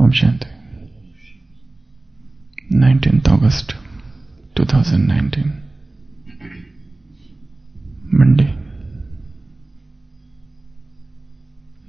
Om Shanti. 19th August 2019. Monday.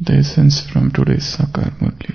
The essence from today's Sakar Murli.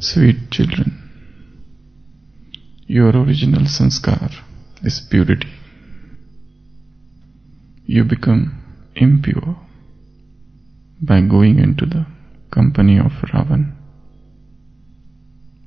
Sweet children, your original sanskar is purity. You become impure by going into the company of Ravan.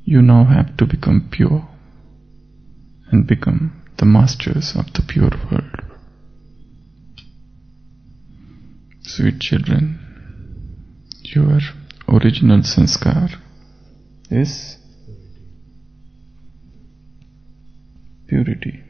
You now have to become pure and become the masters of the pure world. Sweet children, your original sanskar is purity.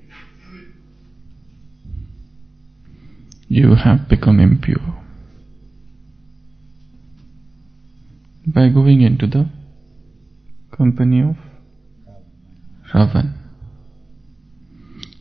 You have become impure by going into the company of Ravan.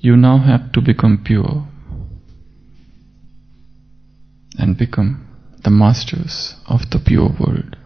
You now have to become pure and become the masters of the pure world.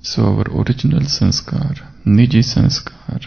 So our original sanskar, Niji sanskar,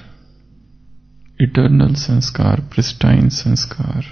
eternal sanskar, pristine sanskar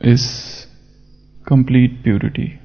is complete purity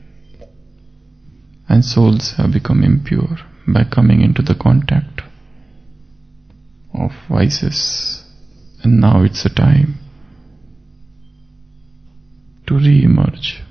and souls have become impure by coming into the contact of vices and now it's a time to re-emerge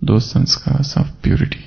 those sanskars of purity.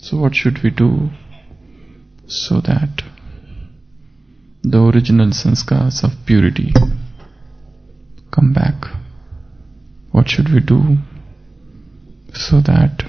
So what should we do so that the original sanskars of purity come back? What should we do so that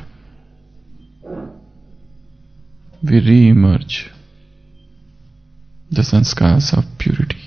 we re-emerge the sanskars of purity?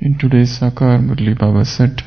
In today's Sakar, Murli Baba said,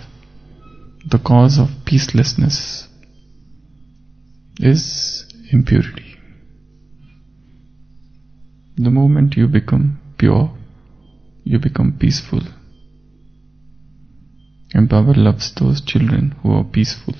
the cause of peacelessness is impurity. The moment you become pure, you become peaceful. And Baba loves those children who are peaceful,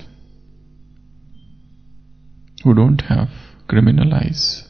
who don't have criminal eyes,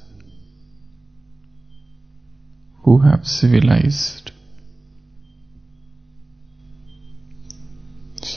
who have civilized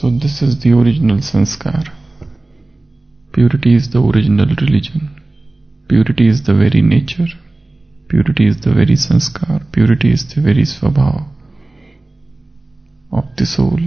So this is the original sanskar. Purity is the original religion. Purity is the very nature. Purity is the very sanskar. Purity is the very swabhav of the soul.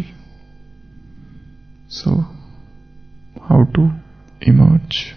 So, how to emerge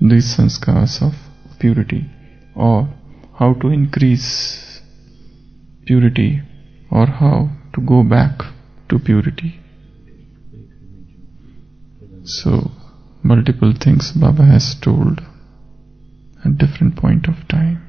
these sanskars of purity or how to increase purity or how to go back to purity. So, multiple things Baba has told at different point of time.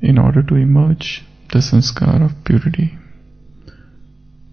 In order to emerge the sanskar of purity,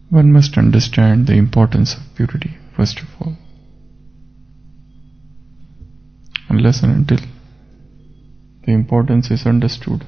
one must understand the importance of purity, first of all. Unless and until the importance is understood,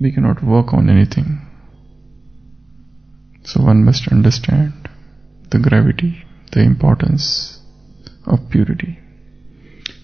we cannot work on anything. So one must understand the gravity, the importance of purity.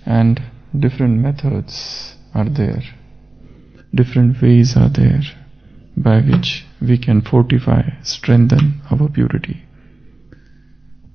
And different methods are there, different ways are there by which we can fortify, strengthen our purity.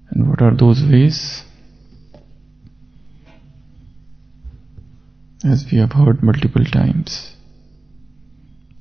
And what are those ways? As we have heard multiple times,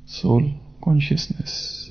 soul consciousness.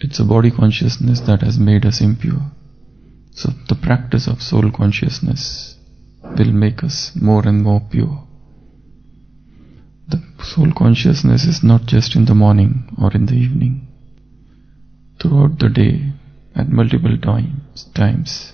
It's a body consciousness that has made us impure. So the practice of soul consciousness will make us more and more pure. Soul consciousness is not just in the morning or in the evening. Throughout the day, at multiple times, times,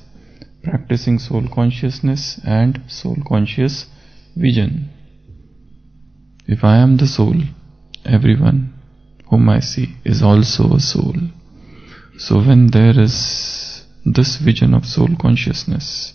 practicing soul consciousness and soul conscious vision. If I am the soul, everyone whom I see is also a soul. So when there is this vision of soul consciousness,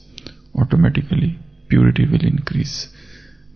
automatically purity will increase.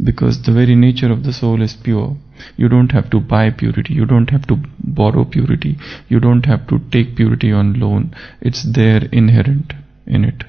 Because the very nature of the soul is pure, You don't have to buy purity. You don't have to borrow purity. You don't have to take purity on loan. It's there inherent in it.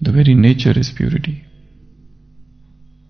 The very nature is purity.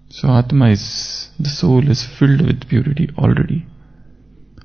So Atma is, the soul is filled with purity already.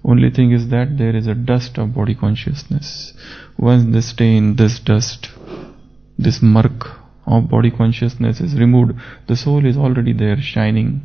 Only thing is that there is a dust of body consciousness. Once the stain, this dust, this murk of body consciousness is removed, the soul is already there shining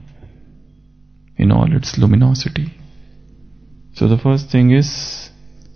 in all its luminosity. So the first thing is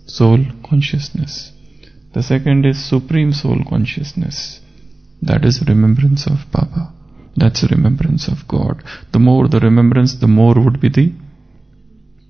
soul consciousness. The second is supreme soul consciousness. That is remembrance of Baba. That's remembrance of God. The more the remembrance, the more would be the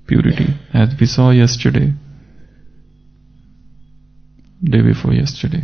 purity. As we saw yesterday, day before yesterday.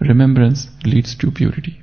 Remembrance leads to purity.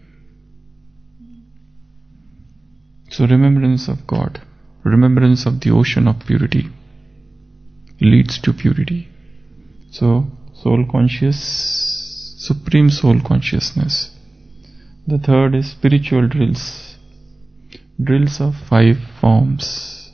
So remembrance of God, remembrance of the ocean of purity leads to purity. So soul conscious, supreme soul consciousness. The third is spiritual drills. Drills of five forms.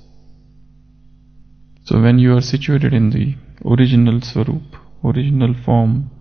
So when you are situated in the original Swarup, original form,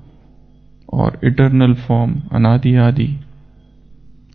or eternal form, Anadi Adi,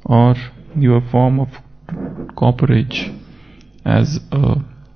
or your form of copper age as a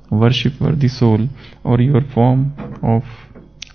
worship the soul, or your form of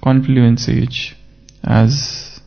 confluence age as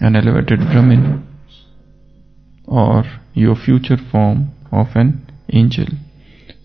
an elevated Brahmin, or your future form of an angel.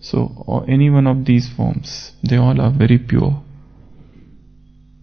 So, or any one of these forms, they all are very pure.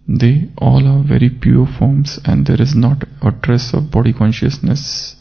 They all are very pure forms, and there is not a trace of body consciousness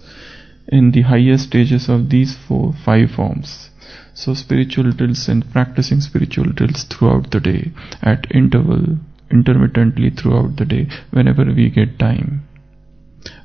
in the higher stages of these four, five forms. So, spiritual drills and practicing spiritual drills throughout the day, at interval, intermittently throughout the day, whenever we get time,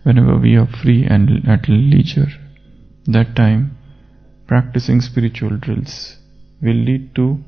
whenever we are free and at leisure, that time, practicing spiritual drills will lead to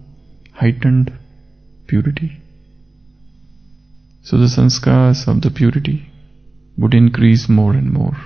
heightened purity. So the sanskars of the purity would increase more and more.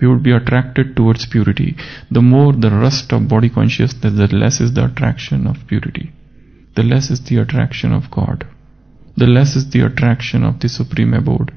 We would be attracted towards purity. The more the rust of body consciousness, the less is the attraction of purity. The less is the attraction of God. The less is the attraction of the Supreme Abode.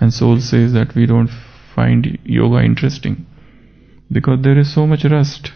And soul says that we don't find yoga interesting because there is so much rust.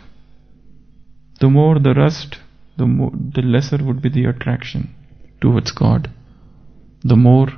The more the rust, the more the lesser would be the attraction towards God. The more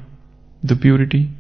the purity,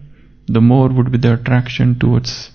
the more would be the attraction towards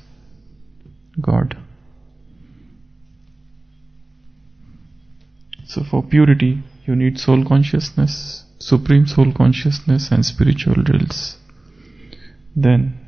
God. So for purity, you need soul consciousness, supreme soul consciousness and spiritual drills. Then,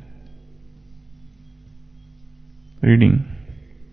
reading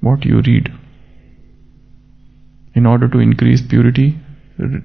what you read. In order to increase purity,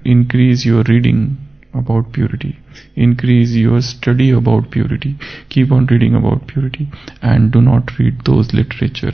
increase your reading about purity. Increase your study about purity. Keep on reading about purity and do not read those literature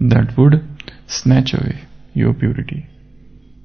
that would snatch away your purity.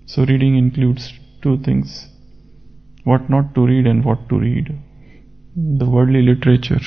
So reading includes two things. What not to read and what to read. The worldly literature,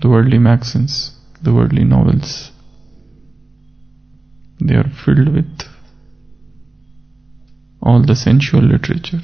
the worldly maxims, the worldly novels. They are filled with all the sensual literature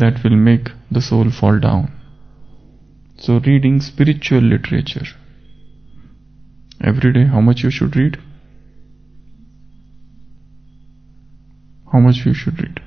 that will make the soul fall down. So reading spiritual literature. Every day, how much you should read? How much you should read?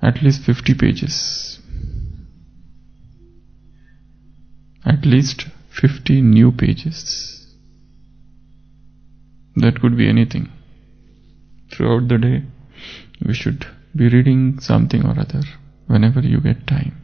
At least 50 pages. At least 50 new pages. That could be anything throughout the day, we should be reading something or other whenever you get time,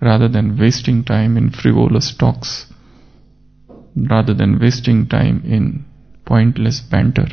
rather than wasting time in frivolous talks, rather than wasting time in pointless banter,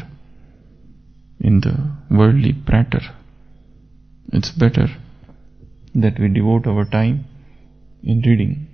in the worldly pratter. It's better that we devote our time in reading.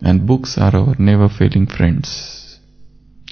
And books are our never failing friends.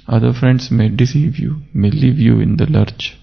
Other friends may deceive you, may leave you in the lurch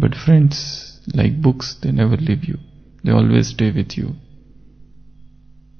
but friends, like books, they never leave you. They always stay with you.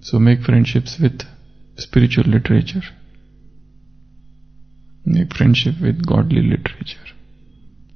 So make friendships with spiritual literature. make friendship with godly literature.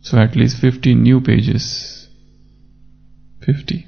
So at least 50 new pages. 50.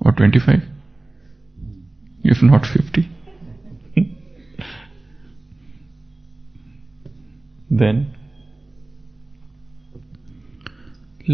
Or 25? If not 50. then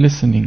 listening.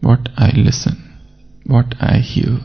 What I listen, what I hear.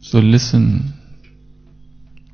So listen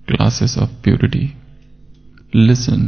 glasses of purity. Listen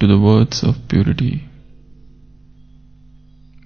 to the words of purity.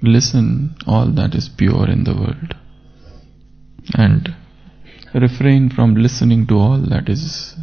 Listen all that is pure in the world. And refrain from listening to all that is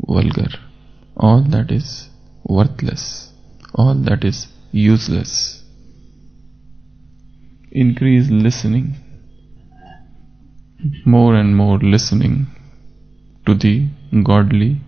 vulgar, all that is worthless, all that is useless. Increase listening, more and more listening to the godly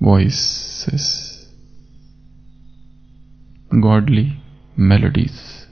voices, godly melodies,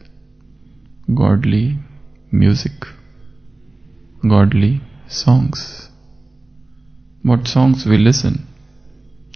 godly music, godly songs. What songs we listen,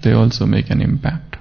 they also make an impact.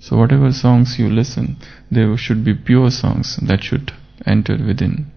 So, whatever songs you listen, they should be pure songs that should enter within.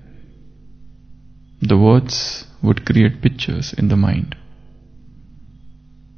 The words would create pictures in the mind.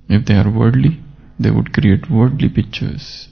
If they are worldly, they would create worldly pictures.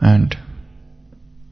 And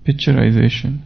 picturization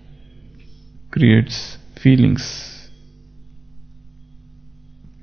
creates feelings,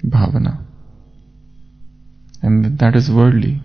bhavana. And that is worldly,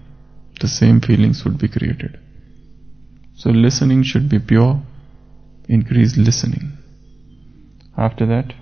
the same feelings would be created. So listening should be pure, increase listening. After that,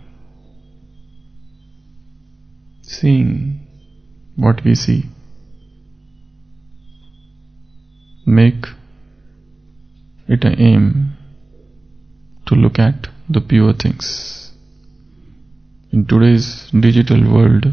seeing what we see. Make it an aim to look at the pure things. In today's digital world,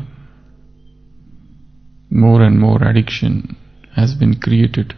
more and more addiction has been created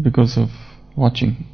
because of watching.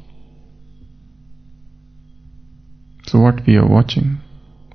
So, what we are watching,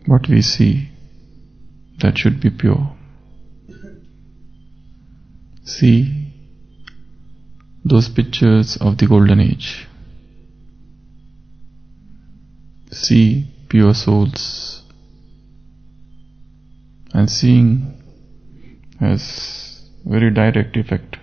what we see, that should be pure. See those pictures of the golden age. See pure souls. And seeing has very direct effect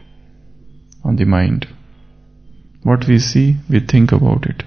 on the mind. What we see, we think about it.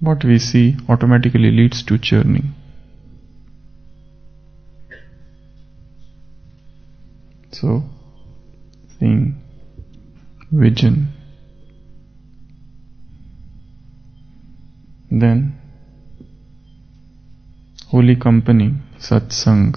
What we see automatically leads to churning. So, seeing, vision, then holy company, satsang,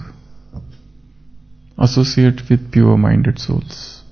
associate with pure minded souls,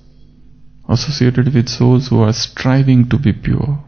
associated with souls who are striving to be pure.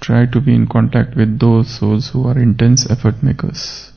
Try to be in contact with those souls who are intense effort makers,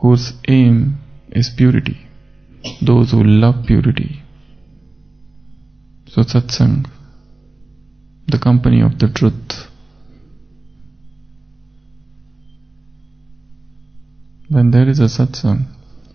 whose aim is purity, those who love purity. So, satsang, the company of the truth. When there is a satsang,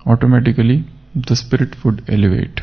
automatically the spirit would elevate.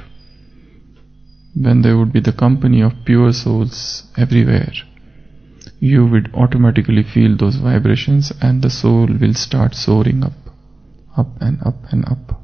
When there would be the company of pure souls everywhere, you would automatically feel those vibrations and the soul will start soaring up, up and up and up.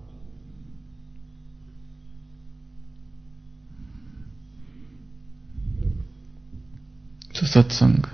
So, satsang.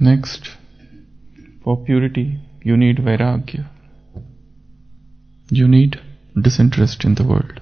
Next, for purity, you need vairagya. You need disinterest in the world.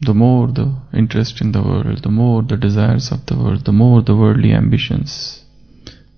The more the interest in the world, the more the desires of the world, the more the worldly ambitions,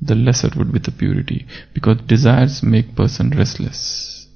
the lesser would be the purity. Because desires make person restless.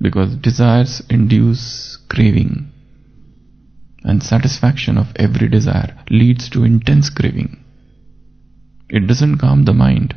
Because desires induce craving. And satisfaction of every desire leads to intense craving. It doesn't calm the mind.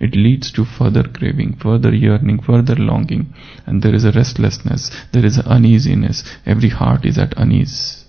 it leads to further craving, further yearning, further longing, and there is a restlessness, there is uneasiness. Every heart is at unease,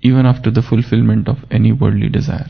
even after the fulfillment of any worldly desire.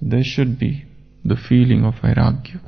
There should be the feeling of vairagya.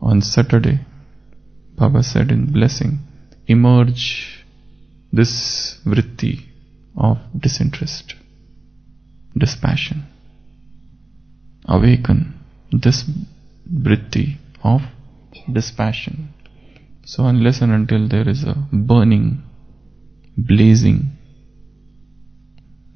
On Saturday, Baba said in blessing, emerge this vritti of disinterest, dispassion awaken this vritti of dispassion. So unless and until there is a burning, blazing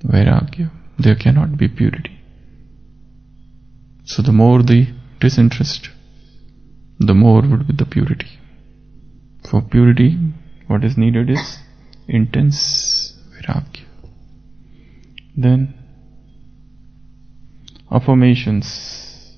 vairagya, there cannot be purity. So the more the disinterest, the more would be the purity. For purity, what is needed is intense vairagya. Then Affirmations.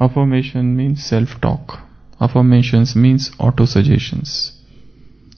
Affirmation means self-talk. Affirmations means auto-suggestions.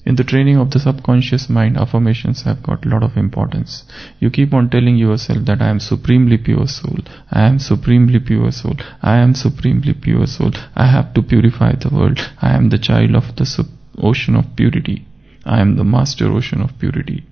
In the training of the subconscious mind, affirmations have got a lot of importance. You keep on telling yourself that I am supremely pure soul. I am supremely pure soul. I am supremely pure soul. I have to purify the world. I am the child of the ocean of purity. I am the master ocean of purity.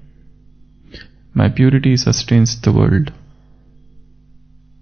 My purity sustains the world.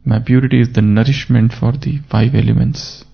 My purity is the nourishment for the five elements.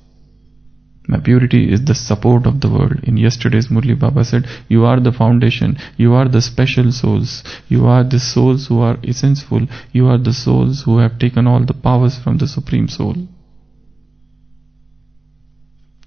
My purity is the support of the world. In yesterday's Murli Baba said, You are the foundation. You are the special souls. You are the souls who are essential. You are the souls who have taken all the powers from the Supreme Soul.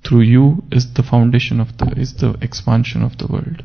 Through you is the foundation of the, is the expansion of the world.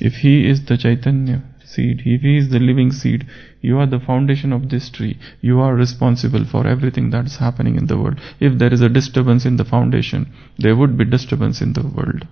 If He is the Chaitanya, seed. If He is the living seed, you are the foundation of this tree. You are responsible for everything that is happening in the world. If there is a disturbance in the foundation, there would be disturbance in the world.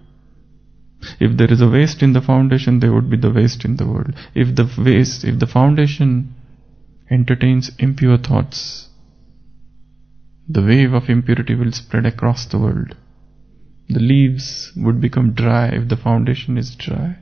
If there is a waste in the foundation, there would be the waste in the world. If the waste, if the foundation entertains impure thoughts, the wave of impurity will spread across the world. The leaves would become dry if the foundation is dry.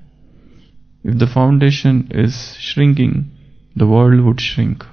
If the foundation is shrinking, the world would shrink.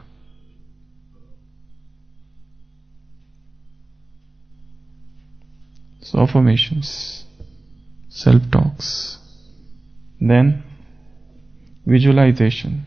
So affirmations, self-talks. Then visualization.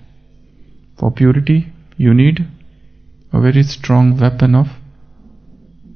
For purity, you need a very strong weapon of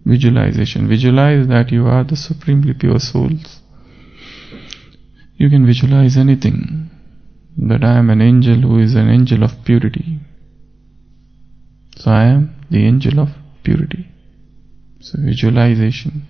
visualization. Visualize that you are the supremely pure souls. You can visualize anything that I am an angel who is an angel of purity. So I am the angel of purity. So visualization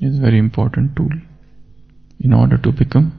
is a very important tool in order to become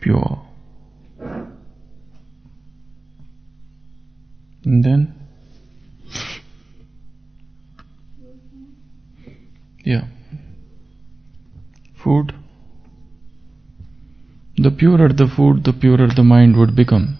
pure. And then yeah food the purer the food, the purer the mind would become.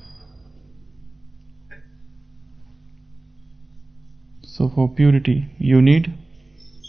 So for purity, you need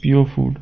pure food.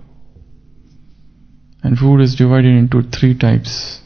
And food is divided into three types.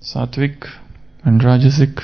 Sattvic and Rajasic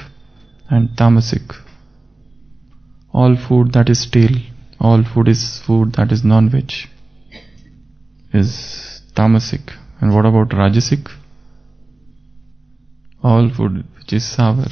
and Tamasic. All food that is stale, all food is food that is non-veg is Tamasic. And what about Rajasic? All food which is sour,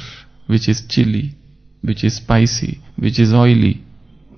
which is chilly, which is spicy, which is oily,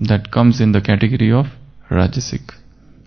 that comes in the category of Rajasic.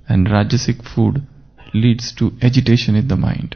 And Rajasic food leads to agitation in the mind.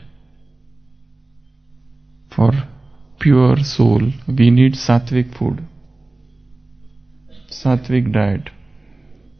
For pure soul, we need sattvic food, sattvic diet.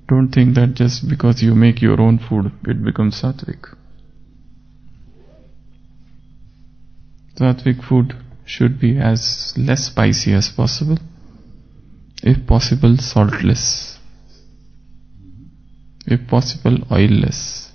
Don't think that just because you make your own food, it becomes sattvic. Sattvic food should be as less spicy as possible, if possible saltless, if possible oilless,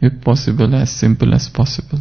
if possible as simple as possible,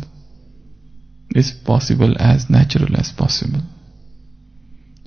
if possible as natural as possible.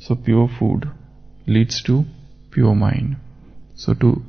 So pure food leads to pure mind. So to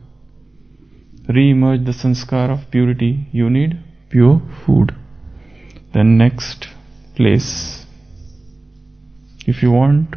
re-emerge the sanskar of purity, you need pure food. The next place If you want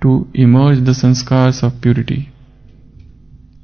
to emerge the sanskars of purity,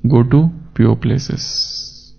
go to pure places.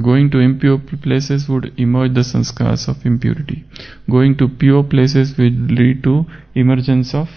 Going to impure places would emerge the sanskars of impurity. Going to pure places will lead to emergence of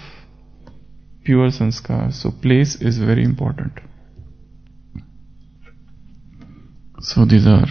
pure sanskars. So place is very important. So these are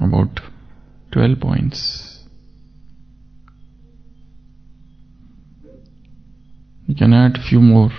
about 12 points. You can add few more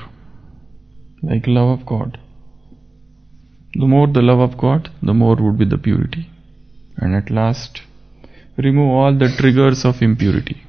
like love of God. The more the love of God, the more would be the purity. And at last, remove all the triggers of impurity.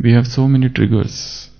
We have so many triggers.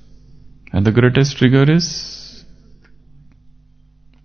And the greatest trigger is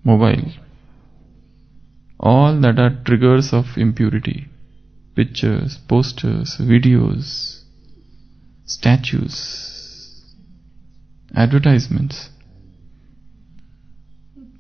mobile. All that are triggers of impurity. Pictures, posters, videos, statues, advertisements.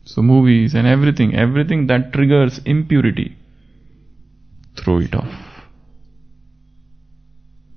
So movies and everything, everything that triggers impurity, throw it off.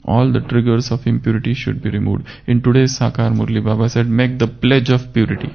All the triggers of impurity should be removed. In today's Sakar Murli Baba said, make the pledge of purity.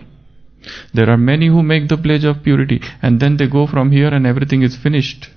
There are many who make the pledge of purity and then they go from here and everything is finished.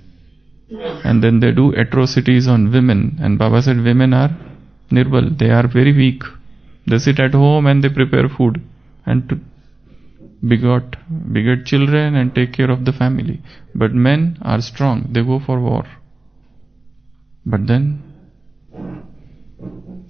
And then they do atrocities on women. And Baba said, women are nirbal, they are very weak. They sit at home and they prepare food and to begot beget children and take care of the family. But men are strong, they go for war. But then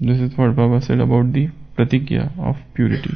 this is what Baba said about the pratigya of purity.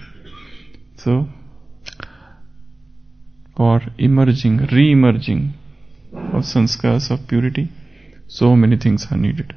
So for emerging, re-emerging of sanskars of purity, so many things are needed.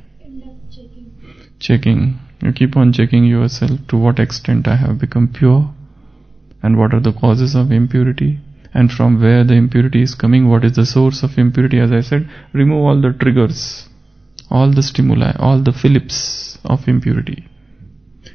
Checking. You keep on checking yourself to what extent I have become pure and what are the causes of impurity and from where the impurity is coming, what is the source of impurity. As I said, remove all the triggers, all the stimuli, all the fillips of impurity.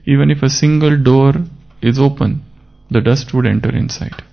Even if a single door is open, the dust would enter inside.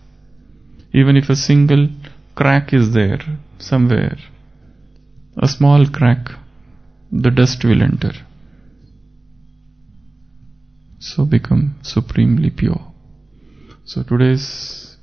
Even if a single crack is there somewhere, a small crack, the dust will enter. So become supremely pure. So today's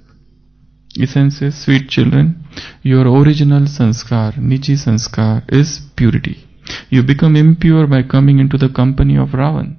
essence is sweet children, your original sanskar, Niji sanskar is purity. You become impure by coming into the company of Ravan.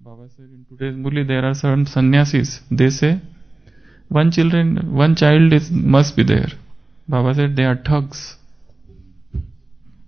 Baba said in today's Murli there are certain sannyasis. They say one children, one child is must be there. Baba said they are thugs.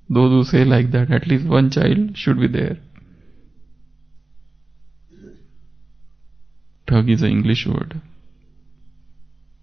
Those who say like that, at least one child should be there. Thug is an English word.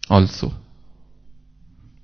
Also.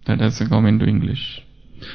That has come into English.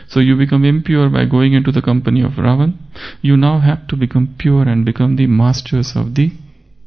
So you become impure by going into the company of Ravan. You now have to become pure and become the masters of the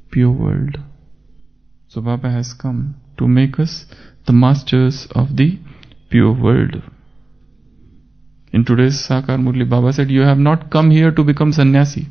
pure world. So Baba has come to make us the masters of the pure world. In today's Sakar Murli, Baba said, You have not come here to become sannyasi.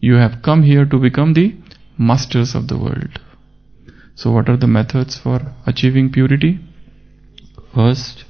You have come here to become the masters of the world. So, what are the methods for achieving purity? First,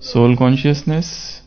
soul consciousness,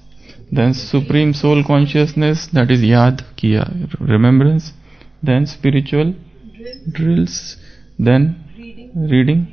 then supreme soul consciousness, that is yad, kiya, remembrance, then spiritual drills, then reading,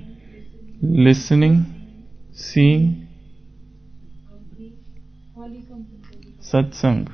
listening, seeing, satsang.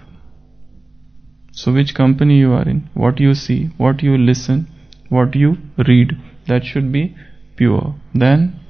So, which company you are in, what you see, what you listen, what you read, that should be pure. Then,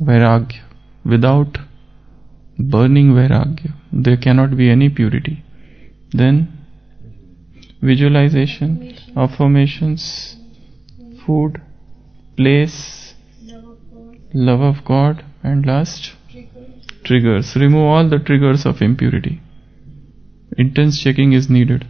vairagya. Without burning vairagya, there cannot be any purity. Then, visualization, affirmations, food, place, love of God, and last, triggers. Remove all the triggers of impurity. Intense checking is needed.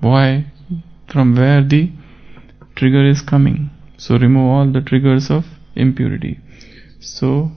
Why? From where the trigger is coming. So remove all the triggers of impurity. So,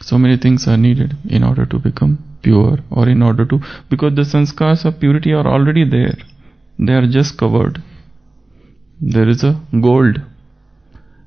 so many things are needed in order to become pure or in order to, because the sanskars of purity are already there. They are just covered. There is a gold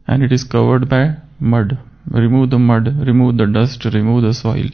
and it is covered by mud. Remove the mud, remove the dust, remove the soil.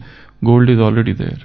Gold is already there.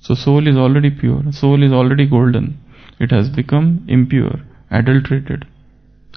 So soul is already pure. Soul is already golden. It has become impure, adulterated,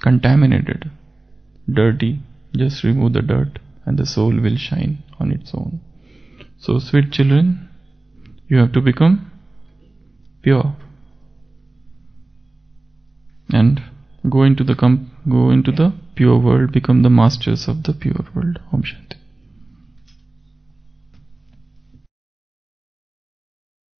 contaminated, dirty. Just remove the dirt and the soul will shine on its own. So, sweet children, you have to become pure and go into the com- go into the pure world, become the masters of the pure world. Om Shanti.